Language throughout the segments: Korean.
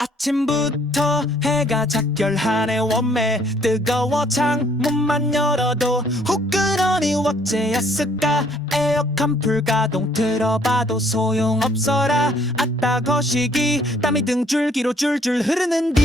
아침부터 해가 작결하네 원매. 뜨거워 창문만 열어도 후끈하니 어째였을까? 에어컨 불가동 틀어봐도 소용없어라. 아따 거시기 땀이 등줄기로 줄줄 흐르는디.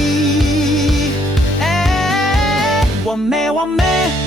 에 원매 원매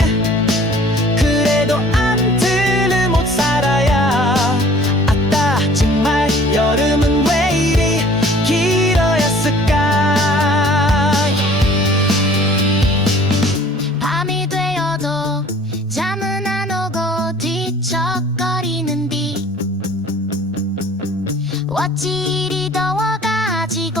이리 더워가지고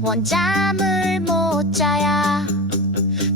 원잠을 못 자야.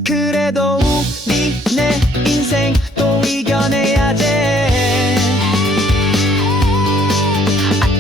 그래도 우리 내 인생 또 이겨내야지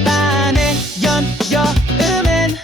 아따 내연 여름엔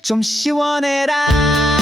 좀 시원해라